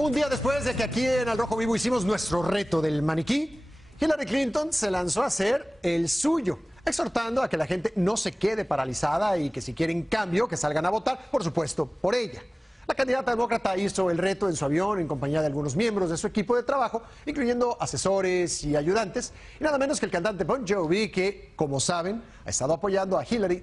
Un día después de que aquí en Al Rojo Vivo hicimos nuestro reto del maniquí, Hillary Clinton se lanzó a hacer el suyo, exhortando a que la gente no se quede paralizada y que si quieren cambio, que salgan a votar, por supuesto, por ella. La candidata demócrata hizo el reto en su avión en compañía de algunos miembros de su equipo de trabajo, incluyendo asesores y ayudantes, y nada menos que el cantante Bon Jovi, que, como saben, ha estado apoyando a Hillary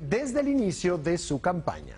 desde el inicio de su campaña.